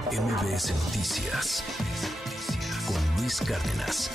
MBS Noticias con Luis Cárdenas.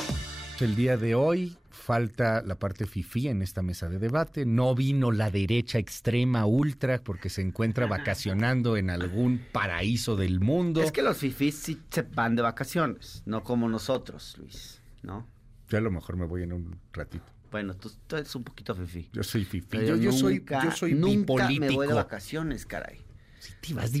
El día de hoy falta la parte FIFI en esta mesa de debate. No vino la derecha extrema ultra porque se encuentra vacacionando en algún paraíso del mundo. Es que los fifís sí se van de vacaciones, no como nosotros, Luis, ¿no? Yo a lo mejor me voy en un ratito. Bueno, tú, tú eres un poquito fifí. Yo soy FIFI. Pero Yo, yo soy, nunca- yo soy nunca me voy de vacaciones, caray. Si te vas de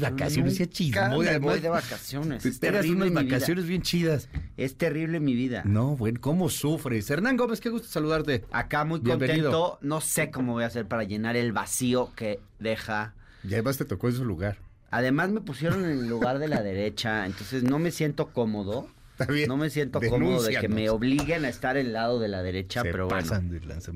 vacaciones, ya chismo. me voy de vacaciones. Te Es pegas terrible unas vida. vacaciones bien chidas. Es terrible mi vida. No, bueno, ¿cómo sufres? Hernán Gómez, qué gusto saludarte. Acá muy Bienvenido. contento. No sé cómo voy a hacer para llenar el vacío que deja. Ya además te tocó en su lugar. Además me pusieron en el lugar de la derecha, entonces no me siento cómodo. Está bien. No me siento cómodo de que me obliguen a estar el lado de la derecha, Se pero bueno. pasan de lanza,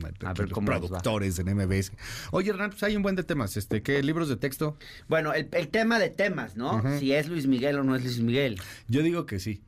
A ver los cómo productores en MBS. Oye, Hernán, pues hay un buen de temas. Este, ¿Qué libros de texto? Bueno, el, el tema de temas, ¿no? Si es Luis Miguel o no es Luis Miguel. Yo digo que sí,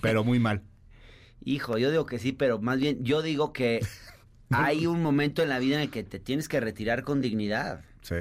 pero muy mal. Hijo, yo digo que sí, pero más bien yo digo que hay un momento en la vida en el que te tienes que retirar con dignidad. Sí.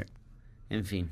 En fin.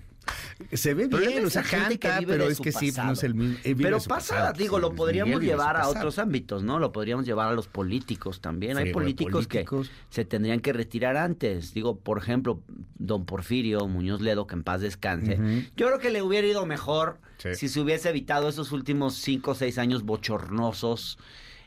Se ve Pero bien, o sea, gente que canta, vive pero de es su que sí, pasado. no es el mismo. eh, Pero pasa, pasado, digo, sí, lo podríamos Miguel llevar a otros ámbitos, ¿no? Lo podríamos llevar a los políticos también. Hay políticos, políticos. que se tendrían que retirar antes. Digo, por ejemplo, don Porfirio Muñoz Ledo, que en paz descanse. Yo creo que le hubiera ido mejor Sí. si se hubiese evitado esos últimos cinco o seis años bochornosos.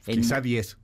en- Quizá 10,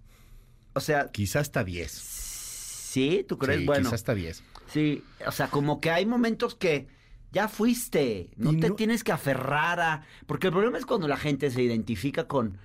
o sea, quizá hasta 10. sí, ¿tú crees? Bueno, quizá hasta 10. Sí, o sea, como que hay momentos que ya fuiste, no te tienes que aferrar a... Porque el problema es cuando la gente se identifica con...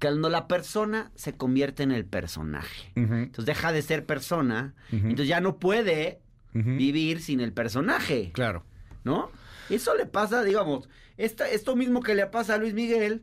Cuando la persona se convierte en el personaje. Entonces deja de ser persona, entonces ya no puede vivir sin el personaje, Claro. ¿no? Eso le pasa, digamos, esta, esto mismo que le pasa a Luis Miguel,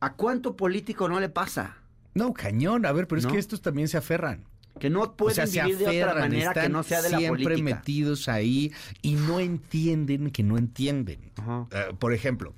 ¿a cuánto político no le pasa? No, cañón. A ver, pero es que estos también se aferran. Que no O pueden sea, se vivir de otra manera que no sea de la siempre política. metidos ahí y no entienden que no entienden. Eh, por ejemplo,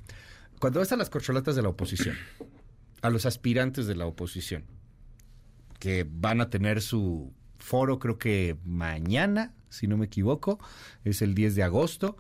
cuando vas a las corcholatas de la oposición, a los aspirantes de la oposición, que van a tener su foro creo que mañana, si no me equivoco, es el 10 de agosto,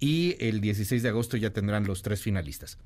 y el 16 de agosto ya tendrán los tres finalistas.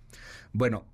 Bueno,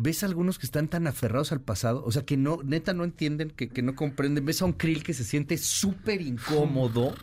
ves a algunos que están tan aferrados al pasado, o sea, que no, neta no entienden, que, que no comprenden, ves a un Krill que se siente súper incómodo,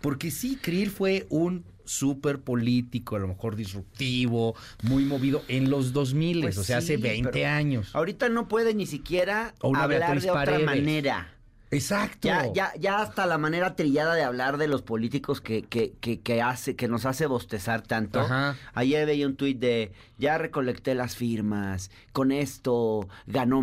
porque sí, Krill fue un súper político, a lo mejor disruptivo, muy movido en los 2000, Pues o sea, hace sí, 20 pero años. Ahorita no puede ni siquiera hablar de otra manera. Exacto. Ya, ya, ya hasta la manera trillada de hablar de los políticos que, que, que, que hace, que nos hace bostezar tanto. Ajá. Ayer veía un tuit de ya recolecté las firmas, con esto ganó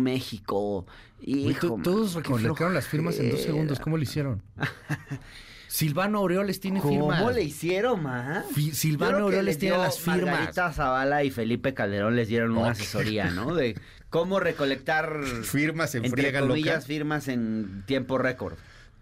México. Hijo, todos recolectaron las firmas en dos segundos. ¿Cómo lo hicieron? Silvano Aureoles tiene firmas. ¿Cómo le hicieron, ma? Fi- Silvano Aureoles les tiene las firmas. Margarita Zavala y Felipe Calderón les dieron una asesoría, ¿no? De cómo recolectar Firmas en entre friega comillas, loca. firmas en tiempo récord.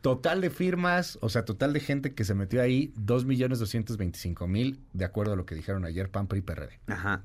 Total de firmas, o sea, total de gente que se metió ahí, 2.225.000, de acuerdo a lo que dijeron ayer PAN, PRI y PRD. Ajá.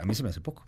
A mí se me hace poco.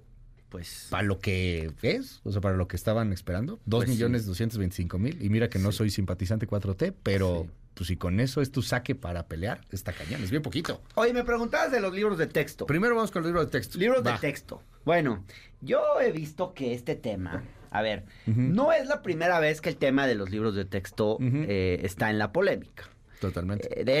Pues. Para lo que es, o sea, para lo que estaban esperando, Pues sí. 2.225.000. Y mira que no Sí. soy simpatizante 4T, pero Sí. pues si con eso es tu saque para pelear, está cañón, es bien poquito. Oye, me preguntabas de los libros de texto. Primero vamos con el libro de texto. Libros de texto. Bueno, yo he visto que este tema, a ver, no es la primera vez que el tema de los libros de texto eh, está en la polémica. Totalmente. Eh, de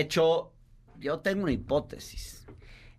hecho, yo tengo una hipótesis.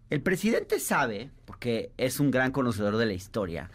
El presidente sabe, porque es un gran conocedor de la historia,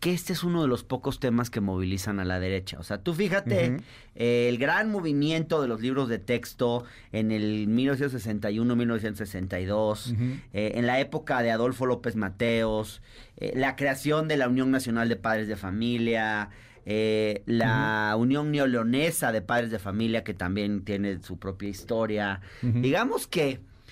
que este es uno de los pocos temas que movilizan a la derecha. O sea, tú fíjate, eh, el gran movimiento de los libros de texto en el 1961-1962, Ujú. eh, en la época de Adolfo López Mateos, eh, la creación de la Unión Nacional de Padres de Familia, eh, la Unión Neoleonesa de Padres de Familia, que también tiene su propia historia. Digamos que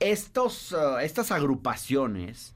estos, uh, estas agrupaciones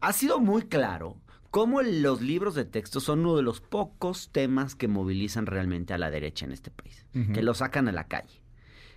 ha sido muy claro cómo los libros de texto son uno de los pocos temas que movilizan realmente a la derecha en este país, que lo sacan a la calle.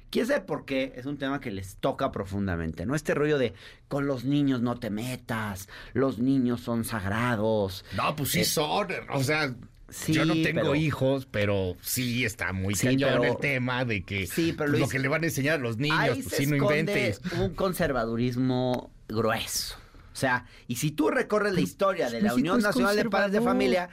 ¿Quién sabe por qué? Es un tema que les toca profundamente, ¿no? Este rollo de con los niños no te metas, los niños son sagrados. No, pues sí Eh, son, o sea, sí, yo no tengo pero- hijos, pero sí está muy Sí, cañón pero- el tema de que Sí, pero pues, lo que le van a enseñar a los niños, Ahí pues se sí, no inventes. un conservadurismo grueso. O sea, y si tú recorres la historia de la México Unión Nacional de Padres de. Familia,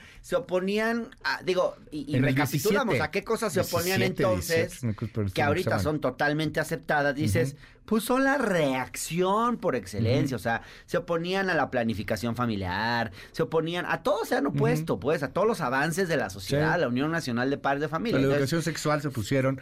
se oponían, a, digo, y, recapitulamos 17. a qué cosas se oponían 17, entonces, 18, me acuerdo, pero que ahorita son totalmente aceptadas, dices, pues son la reacción por excelencia, o sea, se oponían a la planificación familiar, se oponían a todo se han opuesto, pues, a todos los avances de la sociedad, Sí. la Unión Nacional de Padres de Familia. La Entonces, educación sexual se pusieron.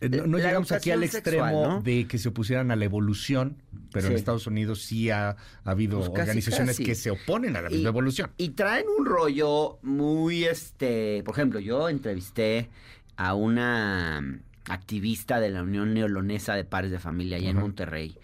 Eh, No, llegamos aquí al extremo sexual, ¿no? de que se opusieran a la evolución, pero en. Estados Unidos sí ha, ha habido Pues casi, organizaciones casi. que se oponen a la Y- misma evolución. Y traen un rollo muy, este, por ejemplo, yo entrevisté a una mm, activista de la Unión Neolonesa de Padres de Familia allá en. Monterrey.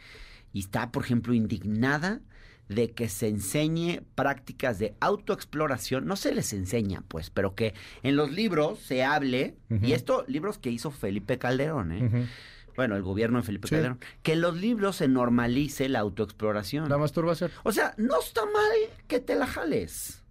Y está, por ejemplo, indignada de que se enseñe prácticas de autoexploración. No se les enseña, pues, pero que en los libros se hable, y esto, libros que hizo Felipe Calderón, ¿eh? Bueno, el gobierno de Felipe Sí. Calderón. Que en los libros se normalice la autoexploración. La masturbación. O sea, no está mal que te la jales.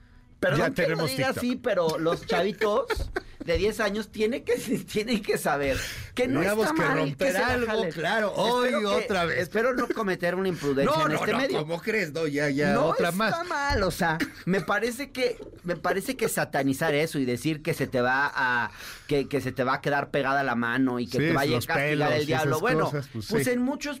Perdón Ya que lo diga TikTok. así, pero los chavitos de 10 años tienen que, tienen que saber que no Teníamos está que mal romper se la algo, jalen. claro, hoy Espero que- otra vez. Espero no cometer una imprudencia No, en no, este no, medio. ¿cómo crees? No, ya, ya, no otra está más. mal, o sea, me parece que me parece que satanizar eso y decir que se te va a que, que se te va a quedar pegada la mano y que Sí, te vaya a castigar el diablo. Bueno, cosas, pues, pues, sí. en muchos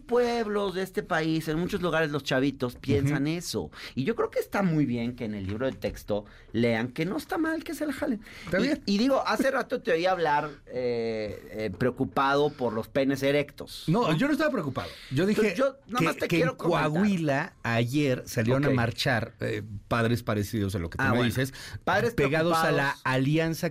pueblos de este país, en muchos lugares los chavitos piensan eso. Y yo creo que está muy bien que en el libro de texto lean que no está mal que se la jalen. Está y, bien. y digo, hace rato te oí hablar eh, eh, preocupado por los penes erectos. No, yo no estaba preocupado. Yo dije Entonces, yo nada que, más te que quiero en. Coahuila ayer salieron a marchar eh, padres parecidos a lo que tú Ah, me bueno. dices, Padres pegados a la Alianza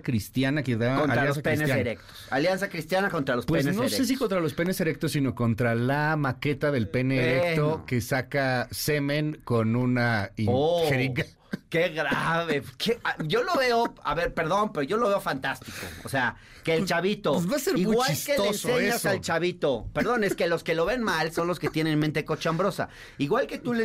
Cristiana que da contra Alianza los penes Cristiana. erectos. Alianza Cristiana contra los Pues penes no erectos. sé si contra los penes erectos, sino contra la maqueta del pene erecto que saca semen con una Oh, jeringa. Qué grave. Qué- ah, yo lo veo, a ver, perdón, pero yo lo veo fantástico. O sea, que el chavito, pues va a ser muy igual que le enseñas eso. al chavito, perdón, es que los que lo ven mal son los que tienen mente cochambrosa. Igual que tú le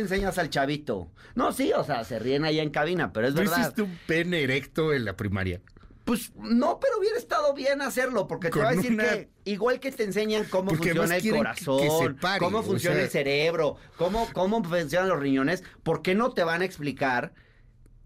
enseñas al chavito. No, sí, o sea, se ríen allá en cabina, pero es ¿No verdad. hiciste un pene erecto en la primaria? Pues no, pero hubiera estado bien hacerlo, porque te va a decir una- que igual que te enseñan cómo Porque funciona el que- que corazón, pare, cómo funciona sea- el cerebro, cómo, cómo funcionan los riñones, ¿por qué no te van a explicar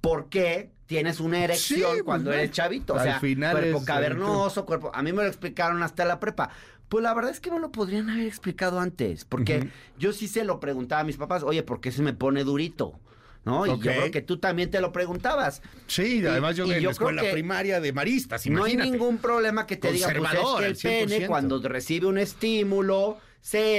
por qué tienes una erección Sí, cuando no. eres chavito? O Al sea, final cuerpo es- cavernoso, cuerpo... A mí me lo explicaron hasta la prepa. Pues la verdad es que me lo podrían haber explicado antes, porque yo sí se lo preguntaba a mis papás, oye, ¿por qué se me pone durito? ¿No? Y yo creo que tú también te lo preguntabas. Sí, Y- además yo y en yo la escuela primaria de maristas, No hay ningún problema que te diga, pues es que el pene 100%. cuando recibe un estímulo se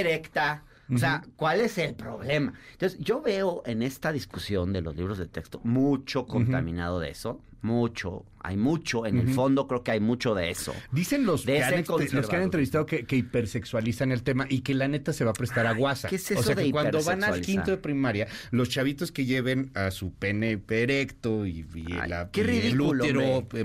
erecta. O sea, ¿cuál es el problema? Entonces, yo veo en esta discusión de los libros de texto mucho contaminado de eso, mucho, hay mucho, en el fondo creo que hay mucho de eso. Dicen los, que han, los que entrevistado que, que hipersexualizan el tema y que la neta se va a prestar a guasa. ¿qué es o eso sea de que cuando van al quinto de primaria, los chavitos que lleven a su pene erecto y, y Ay, la- qué y el ridículo, útero hombre. eh,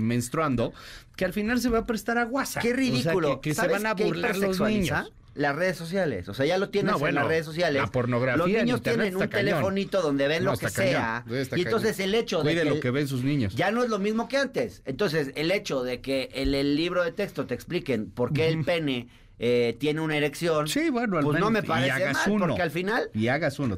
menstruando, que al final se va a prestar a guasa. Qué O sea, ridículo. que, que se ¿Sabes van a burlar los niños. Las redes sociales. O sea, ya lo tienes No, bueno, en las redes sociales. la pornografía Los niños tienen un cañón. telefonito donde ven No, lo que cañón, sea. y entonces cañón. el hecho de que lo que ven sus niños. Ya no es lo mismo que antes. Entonces, el hecho de que en el libro de texto te expliquen por qué el pene eh, tiene una erección, Sí, bueno, al pues no menos- me y parece hagas mal, uno. porque al final Y hagas uno.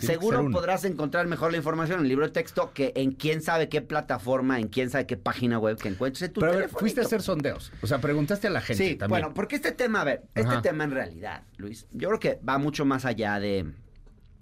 seguro uno. podrás encontrar mejor la información en el libro de texto que en quién sabe qué plataforma, en quién sabe qué página web que encuentres en tu Pero a ver, telefonito. fuiste a hacer sondeos. O sea, preguntaste a la gente Sí, también. bueno, porque este tema, a ver, este Ajá. tema en realidad, Luis, yo creo que va mucho más allá de,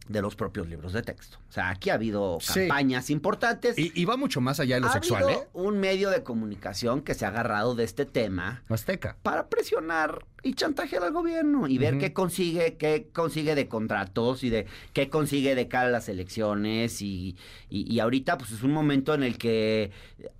de los propios libros de texto. O sea, aquí ha habido Sí. campañas importantes. Y, y va mucho más allá de lo ha sexual, habido ¿eh? un medio de comunicación que se ha agarrado de este tema Azteca. para presionar y chantajear al gobierno y ver qué consigue, qué consigue de contratos y de qué consigue de cara a las elecciones y, y- y ahorita pues es un momento en el que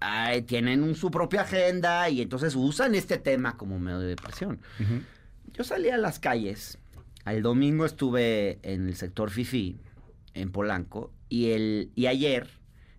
ay, tienen un- su propia agenda y entonces usan este tema como medio de presión. Yo salí a las calles. El domingo estuve en el sector Fifi, en Polanco, y el y ayer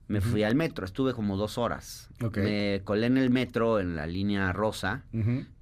me fui al metro. Estuve como dos horas. Me colé en el metro en la línea rosa.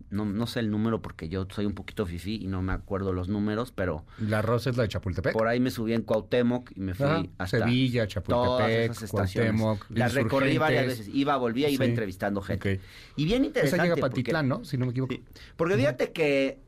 No, no sé el número porque yo soy un poquito fifi y no me acuerdo los números, pero La rosa es la de Chapultepec. por ahí me subí en Cuauhtémoc y me fui Ajá, hasta Sevilla, todas Chapultepec, esas estaciones. Cuauhtémoc, Las recorrí varias veces. Iba, volvía, iba Sí. entrevistando gente. Y bien Esa interesante. llega a porque- Patitlán, ¿no? Si no me equivoco. Sí. Porque fíjate que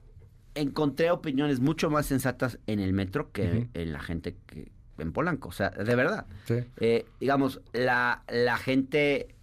encontré opiniones mucho más sensatas en el metro que en la gente que en Polanco, o sea, de verdad. Sí. Eh, digamos, la, la gente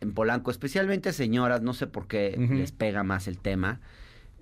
en Polanco, especialmente señoras, no sé por qué les pega más el tema,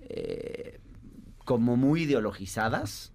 eh, como muy ideologizadas,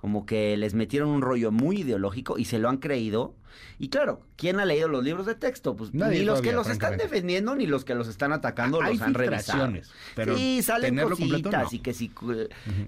como que les metieron un rollo muy ideológico y se lo han creído. Y claro, ¿quién ha leído los libros de texto? Pues Nadie ni los que los están defendiendo ni los que los están atacando Hay los han revisado. pero sí, salen completo, cositas no. y que sí.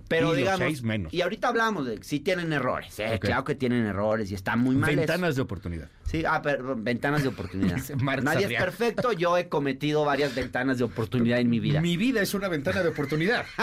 Pero digamos, seis menos. y ahorita hablamos de que sí tienen errores, ¿eh? Claro que tienen errores y están muy mal. eso. Ventanas de oportunidad. Sí, ah, pero ventanas de oportunidad. Nadie es perfecto, yo he cometido varias ventanas de oportunidad en mi vida. Mi vida es una ventana de oportunidad.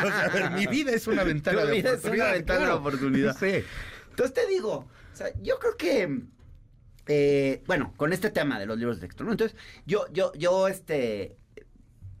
O sea, a ver, mi vida es una ventana de vida es oportunidad. una ventana de oportunidad. Sí. Entonces te digo, sea, yo creo que, eh, bueno, con este tema de los libros de texto, ¿no? Entonces, yo, yo, yo, este,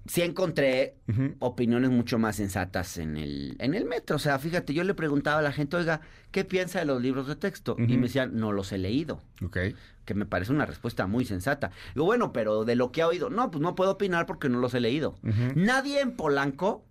sí encontré opiniones mucho más sensatas en el, en el metro. O sea, fíjate, yo le preguntaba a la gente, oiga, ¿qué piensa de los libros de texto? Y me decían, no los he leído. Ok. Que me parece una respuesta muy sensata. Digo, bueno, pero de lo que ha oído, no, pues no puedo opinar porque no los he leído. Nadie en Polanco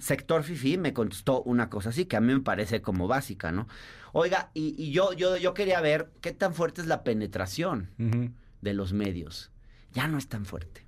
Sector FIFI me contestó una cosa así que a mí me parece como básica, ¿no? Oiga, y, y yo, yo, yo quería ver qué tan fuerte es la penetración de los medios. Ya no es tan fuerte.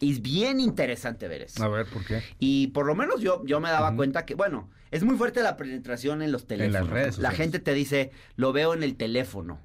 Y es bien interesante ver eso. A ver, ¿por qué? Y por lo menos yo, yo me daba cuenta que, bueno, es muy fuerte la penetración en los teléfonos. redes la gente te dice, lo veo en el teléfono.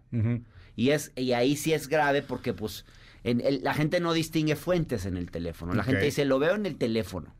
Y, es, y ahí sí es grave porque, pues, en el- la gente no distingue fuentes en el teléfono. La gente dice, lo veo en el teléfono.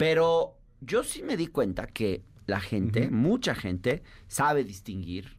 Pero yo sí me di cuenta que la gente, mucha gente, sabe distinguir.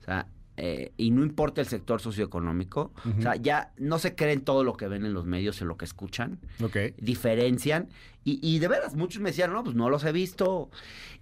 O sea, eh, y no importa el sector socioeconómico. O sea, ya no se creen todo lo que ven en los medios, en lo que escuchan diferencian. Y, y de veras, muchos me decían, no, pues no los he visto.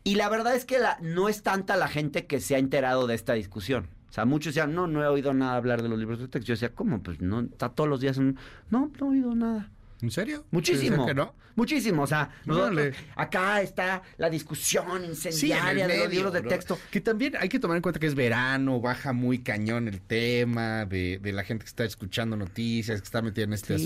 Y la verdad es que la, no es tanta la gente que se ha enterado de esta discusión. O sea, muchos decían, no, no he oído nada hablar de los libros de texto. Yo decía, ¿cómo? Pues no, está todos los días en... No, no he oído nada. ¿En serio? Muchísimo. ¿Pensé que no? Muchísimo. O sea, nosotros- acá está la discusión Sí, incendiaria de los libros de texto. Que también hay que tomar en cuenta que es verano, baja muy cañón el tema de, de la gente que está escuchando noticias, que está metida en este Sí,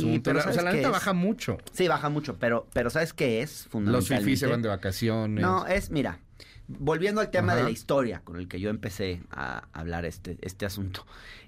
asunto. pero o sea, ¿sabes la neta baja mucho. Sí, baja mucho, pero, pero ¿sabes qué es? Los Fundamentalmente. fifís se van de vacaciones. No, es, mira, volviendo al tema de la historia con el que yo empecé a hablar este, este asunto.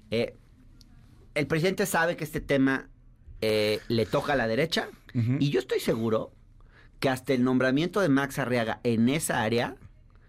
eh, el presidente sabe que este tema eh, le toca a la derecha y yo estoy seguro que hasta el nombramiento de Max Arriaga en esa área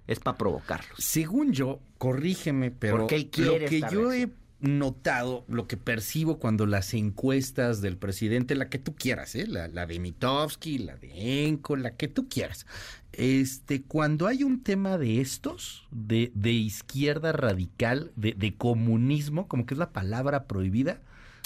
es para provocarlos. Según yo, corrígeme, pero Porque él quiere lo que yo he notado, lo que percibo cuando las encuestas del presidente, la que tú quieras, ¿eh? la, la de Mitofsky, la de Enco, la que tú quieras, este, cuando hay un tema de estos, de, de izquierda radical, de, de comunismo, como que es la palabra prohibida,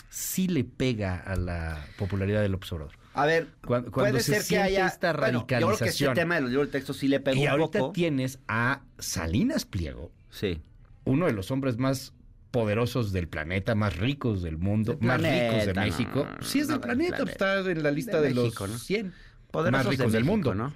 sí le pega a la popularidad del observador. A ver, Cuando- cuando puede se ser que haya esta bueno, yo creo que radicalización. tema de los libros de texto sí le pegó Y un ahorita poco. tienes a Salinas Pliego, Sí. uno de los hombres más poderosos del planeta, más ricos del mundo, Del más planeta, ricos de no, México. no, no, sí, es no del del planeta, pues, planeta. está en la lista De de, México, los ¿no? 100 Poderosos más ricos de del mundo. ¿no?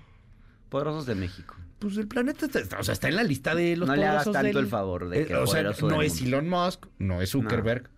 Poderosos de México. Pues el planeta está, o sea, está en la lista de los No le hagas poderosos tanto del- el favor de Eh, que o sea, no del es. Elon Musk, no es Zuckerberg,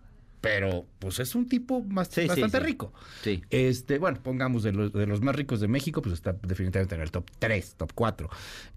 pero pues es un tipo más, Sí, bastante sí. rico. Sí. Este, bueno, pongamos de los, de los más ricos de México, pues está definitivamente en el top 3, top 4.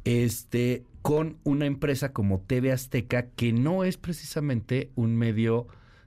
Este, con una empresa como TV Azteca, que no es precisamente un medio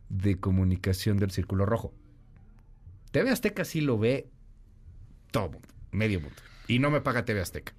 de comunicación del Círculo Rojo. TV Azteca sí lo ve todo mundo, medio mundo. Y no me paga TV Azteca.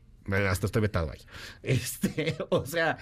Hasta estoy vetado ahí. Este, o sea,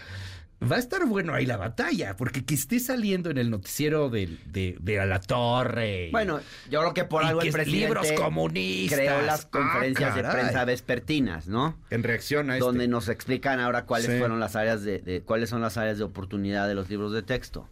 va a estar bueno ahí la batalla, porque que esté saliendo en el noticiero de, de, a la torre. y- Bueno, yo creo que por algo que el es presidente libros comunistas. creó las Ah, conferencias de prensa vespertinas, ¿no? En reacción a este. Donde nos explican ahora cuáles Sí. fueron las áreas de, de- cuáles son las áreas de oportunidad de los libros de texto.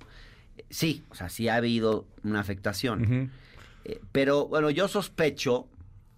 Sí, o sea, sí ha habido una afectación. Eh, pero bueno, yo sospecho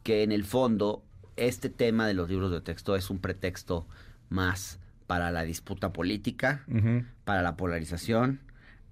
que en el fondo este tema de los libros de texto es un pretexto más para la disputa política, para la polarización,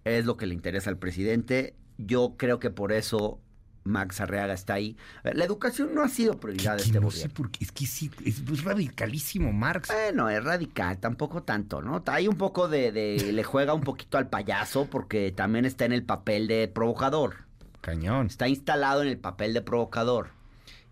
es lo que le interesa al presidente. Yo creo que por eso Max Arriaga está ahí. Ver, La educación no ha sido prioridad de este no sé por qué. Es que sí, es, es radicalísimo Marx. Bueno, es radical, tampoco tanto, ¿no? Hay un poco de, de- le juega un poquito al payaso porque también está en el papel de provocador. Cañón. Está instalado en el papel de provocador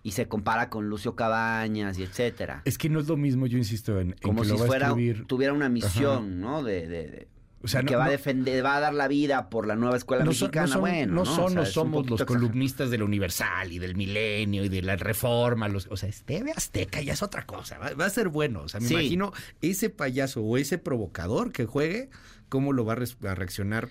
y se compara con Lucio Cabañas y etcétera. Es que no es lo mismo, yo insisto, en, en Como que si lo va a fuera escribir. tuviera una misión, ¿no? De, de- de- O sea, no- que va a no- defender, va a dar la vida por la nueva escuela no son, mexicana. no son- bueno, no ¿no? son O sea, o es un somos los columnistas del Universal y del Milenio y de la Reforma. Los, o sea, es TV Azteca ya es otra cosa. Va, va a ser bueno. O sea, me Sí. imagino ese payaso o ese provocador que juegue, cómo lo va a, a reaccionar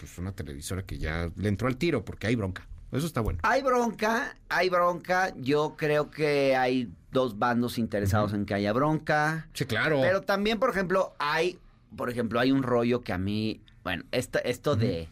pues una televisora que ya le entró al tiro porque hay bronca. Eso está bueno. Hay bronca, hay bronca. Yo creo que hay dos bandos interesados en que haya bronca. Sí, claro. Pero también, por ejemplo, hay, por ejemplo, hay un rollo que a mí, bueno, esto, esto de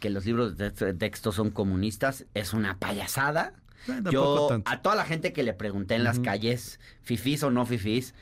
que los libros de texto, son comunistas es una payasada. Eh, Yo, tanto. a toda la gente que le pregunté en las calles, fifís o no fifís,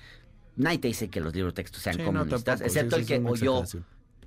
nadie te dice que los libros de texto sean Sí, no, comunistas, tampoco. excepto Sí, el que oyó.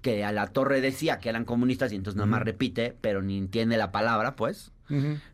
Que a la torre decía que eran comunistas y entonces nada más repite, pero ni entiende la palabra, pues.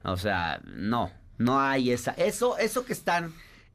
O sea, no, no hay esa. Eso, eso que están,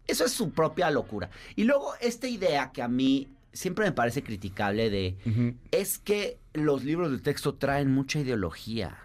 eso es su propia locura. Y luego esta idea que a mí siempre me parece criticable de es que los libros de texto traen mucha ideología.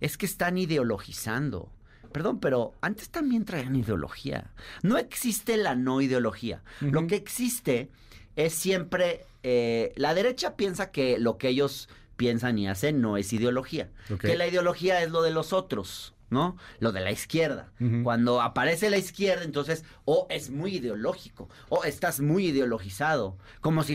Es que están ideologizando. Perdón, pero antes también traían ideología. No existe la no ideología. Lo que existe es siempre... eh, la derecha piensa que lo que ellos piensan y hacen no es ideología. Que la ideología es lo de los otros, ¿no? Lo de la izquierda. Cuando aparece la izquierda, entonces, o es muy ideológico, o estás muy ideologizado, como si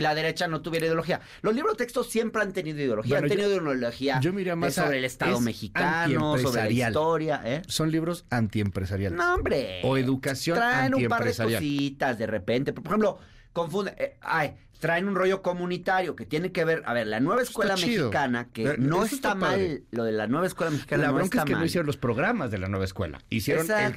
la derecha no tuviera ideología. Los libros de texto siempre han tenido ideología, Bueno, han tenido yo- ideología yo de más a- sobre el Estado es mexicano, sobre la historia, ¿eh? Son libros antiempresariales. No, hombre. O educación Traen un par de cositas de repente. Por ejemplo, confunde. eh, ay, traen un rollo comunitario que tiene que ver. A ver, la nueva escuela Está mexicana, que no está, mal. Lo de la nueva escuela mexicana La no bronca está es que mal. no hicieron los programas de la nueva escuela. Hicieron el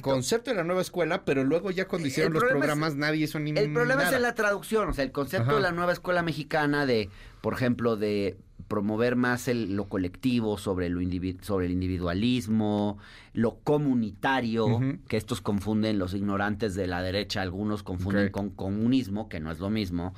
concepto de la nueva escuela, pero luego ya cuando hicieron los problema es- programas nadie hizo ni El problema nada. es en la traducción, o sea, el concepto Ajá. de la nueva escuela mexicana de, por ejemplo, de promover más el- lo colectivo sobre, lo sobre el individualismo, lo comunitario, que estos confunden los ignorantes de la derecha, algunos confunden con comunismo, que no es lo mismo.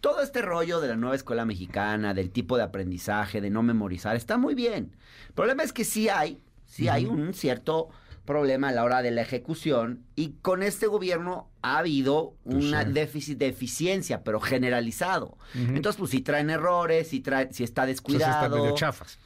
Todo este rollo de la nueva escuela mexicana, del tipo de aprendizaje, de no memorizar, está muy bien. El problema es que sí hay, sí hay un cierto problema a la hora de la ejecución y con este gobierno ha habido Pues un sí. déficit de eficiencia, pero generalizado. Entonces, pues si traen errores, si, trae, si está Entonces descuidado. están medio chafas.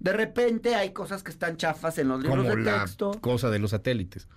de repente hay cosas que están chafas en los libros Como de la texto. cosa de los satélites.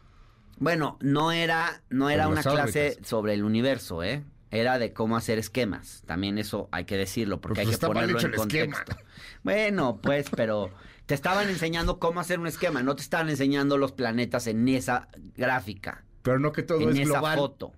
Bueno, no era, no era una las clase sobre el universo, ¿eh? Era de cómo hacer esquemas. También eso hay que decirlo, porque Pues hay que ponerlo en el esquema. contexto. Bueno, pues, pero te estaban enseñando cómo hacer un esquema, no te estaban enseñando los planetas en esa gráfica, Pero no que todo en es esa global. foto.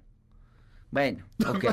Bueno, ok.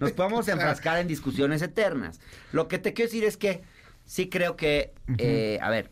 Nos podemos enfrascar en discusiones eternas. Lo que te quiero decir es que sí creo que, eh, a ver,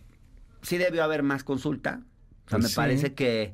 sí debió haber más consulta. O sea, Pues me sí. parece que,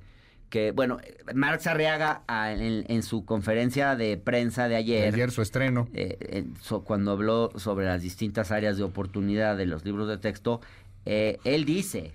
que, bueno, Marx Arriaga en, en su conferencia de prensa de ayer, Ayer su estreno. eh, en- so- cuando habló sobre las distintas áreas de oportunidad de los libros de texto, eh, él dice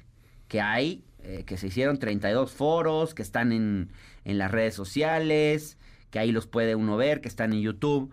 que hay, eh, que se hicieron 32 foros, que están en, en las redes sociales, que ahí los puede uno ver, que están en YouTube.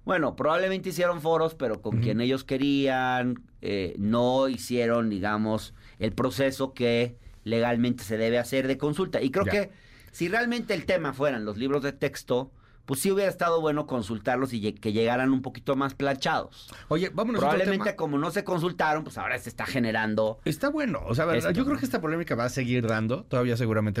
Bueno, probablemente hicieron foros, pero con quien ellos querían, eh, no hicieron, digamos, el proceso que legalmente se debe hacer de consulta. Y creo Ya. que si realmente el tema fueran los libros de texto, pues sí hubiera estado bueno consultarlos y que llegaran un poquito más planchados. Oye, vámonos a otro Probablemente tema. como no se consultaron, pues ahora se está generando... Está bueno, o sea. Esto, yo creo ¿no? que esta polémica va a seguir dando, todavía seguramente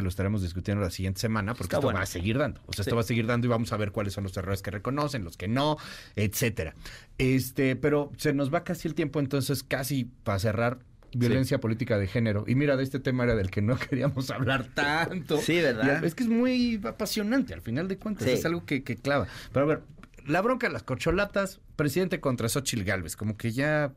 lo estaremos discutiendo la siguiente semana, porque Está esto bueno. va a seguir dando, o sea, esto va a seguir dando y vamos a ver cuáles son los errores que reconocen, los que no, etcétera. Este, pero se nos va casi el tiempo, entonces casi para cerrar, violencia política de género. Y mira, de este tema era del que no queríamos hablar tanto. Sí, ¿verdad? Y es que es muy apasionante, al final de cuentas, Sí. es algo que, que clava. Pero a ver, la bronca de las corcholatas, presidente contra Xochitl Gálvez, como que ya,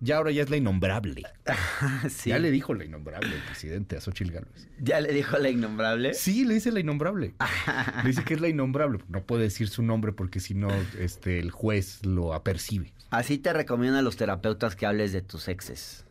ya ahora ya es la innombrable. Sí. Ya le dijo la innombrable el presidente a Xochitl Gálvez. Ya le dijo la innombrable. Sí, le dice la innombrable. le dice que es la innombrable. No puede decir su nombre porque si no, este, el juez lo apercibe. Así te recomiendo a los terapeutas que hables de tus exes.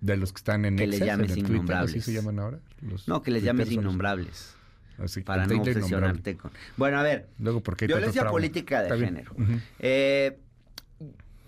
De los que están en Que les llames en Twitter, innombrables. así se llaman ahora. Los No, que les llames innombrables. así, Para no Twitter obsesionarte con... Bueno, a ver. Luego, porque Violencia política de género. Eh,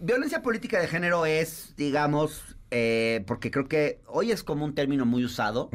violencia política de género es, digamos, eh, porque creo que hoy es como un término muy usado.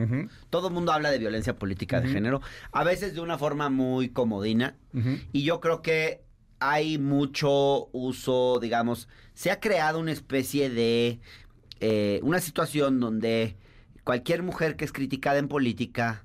Todo el mundo habla de violencia política de género, a veces de una forma muy comodina. Y yo creo que hay mucho uso, digamos, se ha creado una especie de eh, una situación donde cualquier mujer que es criticada en política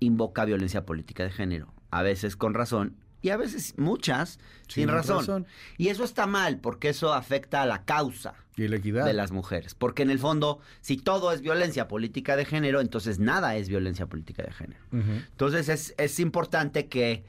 invoca violencia política de género, a veces con razón y a veces muchas sin, Sin razón. razón. Y eso está mal porque eso afecta a la causa Y la equidad. de las mujeres, porque en el fondo si todo es violencia política de género, entonces nada es violencia política de género. Entonces es, es importante que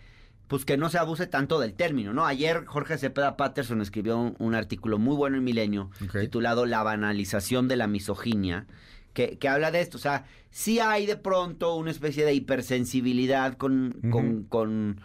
pues que no se abuse tanto del término, ¿no? Ayer Jorge Cepeda Patterson escribió un, un artículo muy bueno en Milenio titulado La banalización de la misoginia, que, que habla de esto. O sea, sí hay de pronto una especie de hipersensibilidad con, con, con-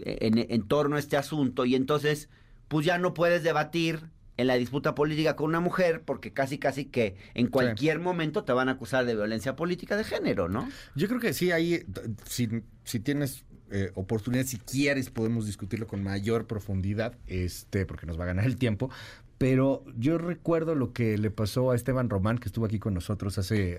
en, en torno a este asunto y entonces pues ya no puedes debatir en la disputa política con una mujer porque casi casi que en cualquier momento te van a acusar de violencia política de género, ¿no? Yo creo que sí, ahí, si, si tienes eh, oportunidad, si quieres, podemos discutirlo con mayor profundidad, este, porque nos va a ganar el tiempo. Pero yo recuerdo lo que le pasó a Esteban Román, que estuvo aquí con nosotros hace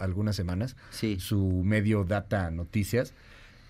algunas semanas, Sí. su medio Data Noticias,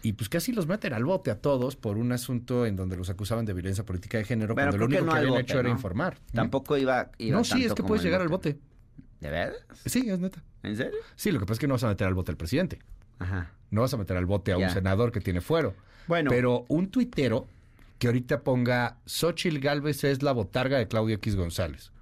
y pues casi los meten al bote a todos por un asunto en donde los acusaban de violencia política de género, Bueno, cuando lo único no que habían bote, hecho era informar. Tampoco iba, iba No, sí, es tanto que puedes llegar al bote. ¿De verdad? Sí, es neta. ¿En serio? Sí, lo que pasa es que no vas a meter al bote al presidente. Ajá. No vas a meter al bote a Ya. un senador que tiene fuero. Bueno, Pero un tuitero que ahorita ponga Xochil Gálvez es la botarga de Claudia X González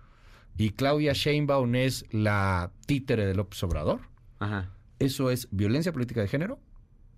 y Claudia Sheinbaum es la títere de López Obrador, ajá. eso es violencia política de género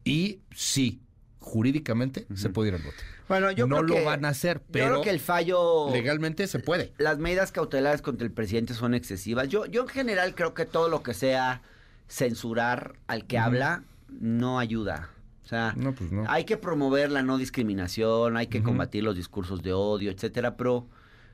y sí, jurídicamente se puede ir al bote. Bueno, yo no creo lo que, van a hacer, yo pero creo que el fallo legalmente se puede. las medidas cautelares contra el presidente son excesivas. Yo, yo en general creo que todo lo que sea censurar al que habla no ayuda. O sea, No, pues no. hay que promover la no discriminación, hay que combatir los discursos de odio, etcétera, pero,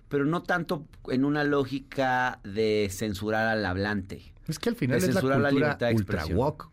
pero no tanto en una lógica de censurar al hablante. Es que al final es la cultura libertad de ultra expresión. woke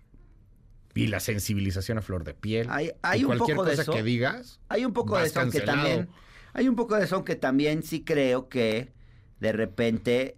y la sensibilización a flor de piel. Hay- hay Y un cualquier poco de cosa eso. que digas, Hay un poco de eso aunque cancelado. también. Hay un poco de eso aunque también sí creo que de repente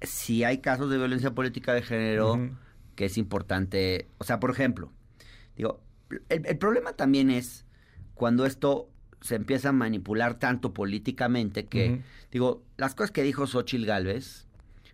si hay casos de violencia política de género que es importante, o sea, por ejemplo, digo, el, el problema también es cuando esto se empieza a manipular tanto políticamente que, digo, las cosas que dijo Xochil Gálvez,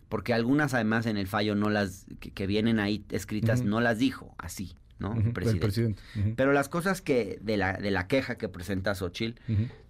porque algunas además en el fallo no las, que, que vienen ahí escritas, no las dijo así, ¿no? El el presidente. Pero las cosas que, de la, de la queja que presenta Xochitl,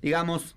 digamos,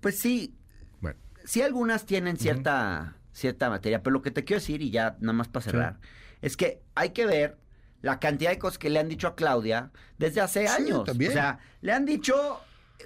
pues sí, Bueno. sí algunas tienen cierta, cierta materia, pero lo que te quiero decir, y ya nada más para cerrar, es que hay que ver la cantidad de cosas que le han dicho a Claudia desde hace Sí, años. también. O sea, le han dicho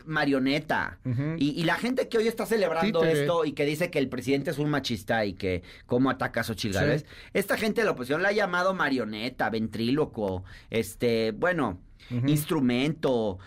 marioneta. Ujú. Y, y la gente que hoy está celebrando Títere. esto y que dice que el presidente es un machista y que cómo ataca a Xochitl Sí. Esta gente de la oposición la ha llamado marioneta, ventríloco, este, bueno, instrumento,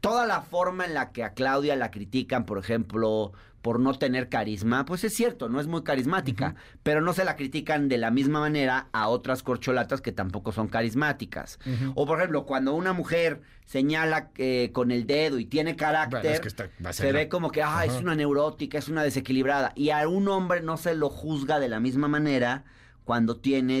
toda la forma en la que a Claudia la critican, por ejemplo, por no tener carisma, pues es cierto, no es muy carismática, pero no se la critican de la misma manera a otras corcholatas que tampoco son carismáticas. O por ejemplo, cuando una mujer señala eh, con el dedo y tiene carácter, Bueno, es que está- va a ser se la- ve como que ah, es una neurótica, es una desequilibrada. Y a un hombre no se lo juzga de la misma manera cuando tiene,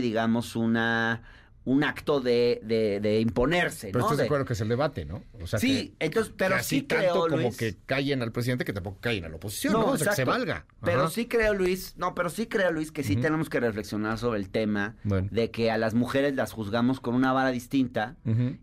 digamos, una un acto de, de, de imponerse, Pero ¿no? estás de acuerdo que es el debate, ¿no? O sea, sí, que, entonces, pero que así sí tanto creo, como Luis, que callen al presidente que tampoco callen a la oposición, ¿no? O sea, que se valga. Pero sí creo, Luis, no, pero sí creo, Luis, que sí tenemos que reflexionar sobre el tema Bueno. de que a las mujeres las juzgamos con una vara distinta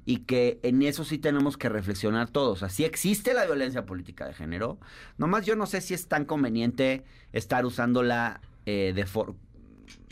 y que en eso sí tenemos que reflexionar todos. Así existe la violencia política de género. Nomás yo no sé si es tan conveniente estar usándola eh, de, for-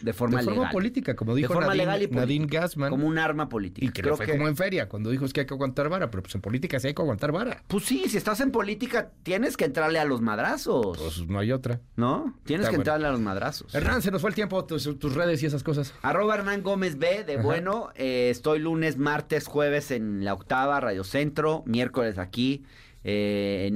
de forma de forma legal. política, como dijo forma Nadine, legal y. Nadine Gassman. Como un arma política. y que le Creo fue que- como en feria, cuando dijo es que hay que aguantar vara, pero pues en política sí hay que aguantar vara. Pues sí, si estás en política tienes que entrarle a los madrazos. Pues no hay otra. ¿No? Tienes Está que bueno. entrarle a los madrazos. Hernán, se nos fue el tiempo, tus, tus redes y esas cosas. Arroba Hernán Gómez B de Ajá. bueno. eh, estoy lunes, martes, jueves en la octava, Radio Centro, miércoles aquí eh, en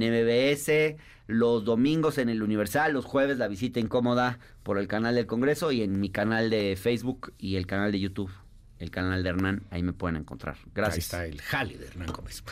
MBS, los domingos en el Universal, los jueves la visita incómoda por el canal del Congreso y en mi canal de Facebook y el canal de YouTube, el canal de Hernán, ahí me pueden encontrar. Ahí Gracias. está el jale de Hernán Gómez.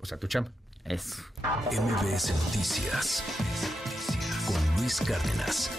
O sea, tu chamba. Eso. MBS Noticias con Luis Cárdenas.